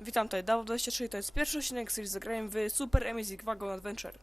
Witam tutaj, Dawo23, to jest pierwszy odcinek serii zagrałem w Super Amazing Wagon Adventure.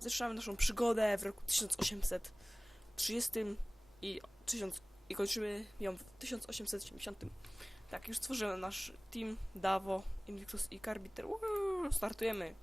Zaczynamy naszą przygodę w roku 1830 i, 1000, i kończymy ją w 1870. Tak, już stworzyłem nasz team, Davo, Invictus i Carbiter. Uuu, startujemy.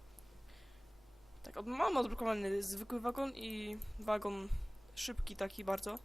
Tak, od, mam odblokowany zwykły wagon i wagon szybki taki bardzo.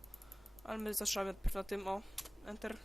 Ale my zaczynamy najpierw na tym, o, Enter.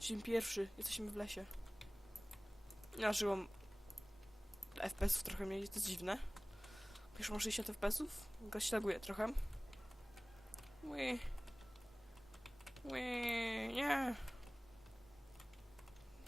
Dzień pierwszy, jesteśmy w lesie. Ja żyłam FPS-ów trochę mniej, to jest dziwne. Już mam 60 FPS-ów, go ślaguje trochę. Ui. Ui, nie.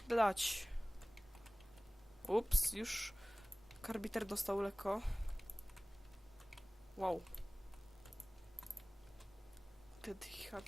Blać. Ups, już karbiter dostał lekko. Wow. Dead hat.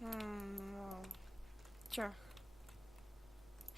Hmm, no. Ciach.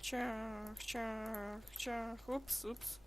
Ciach, ciach, ciach. Ups, ups.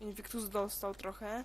Invictus dostał trochę.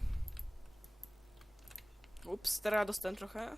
Ups, teraz dostałem trochę.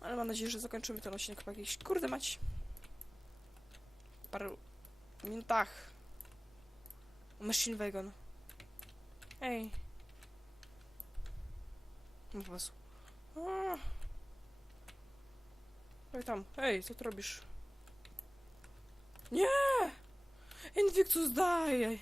Ale mam nadzieję, że zakończymy ten odcinek po jakiejś... Kurde mać! Paru minutach. Machine Wagon. Ej. Mam pomysł. Ej tam, hej, co tu robisz? Nie! Invictus daje!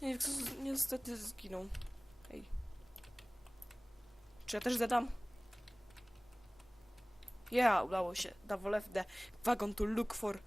Invictus niestety zginął. Ej. Czy ja też zadam? Ja, udało się. Double left the wagon to look for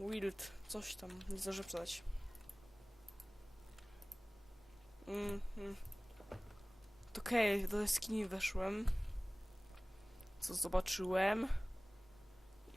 wild. Coś tam, nie zdążę przeczytać. Mm. Okej, okay, do jaskini weszłem. Co zobaczyłem?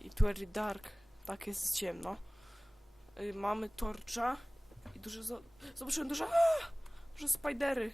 I tu very dark. Tak jest ciemno. Y, mamy torcza i duże. Zo zobaczyłem duże. Aaa! Duże spidery.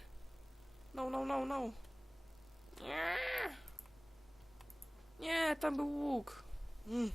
No, no, no, no. Nie. Nie, tam był łuk. Mm.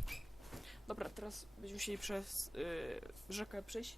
Dobra, teraz będziemy musieli przez y, rzekę przejść.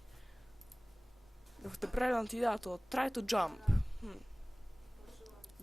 The brilliant idea to try to jump. Hmm.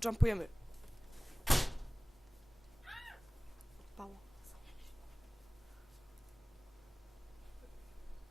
Jumpujemy. Pało.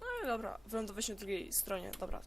No i dobra, wylądowaliśmy na drugiej stronie, dobra.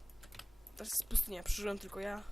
Teraz jest pustynia, przeżyłem tylko ja.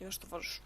I nasz towarzysz.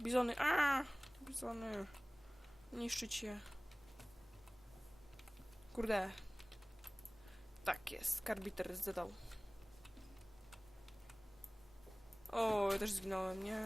Bizony, a Bizony. Niszczycie. Kurde. Tak jest, karbiter zdedał. O, ja też zginąłem, nie.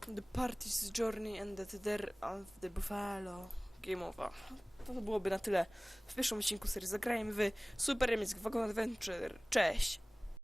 The party's journey ended there on the buffalo. Game over. To byłoby na tyle w pierwszym odcinku serii. Zagrajmy w Super Remix Wagon Adventure. Cześć!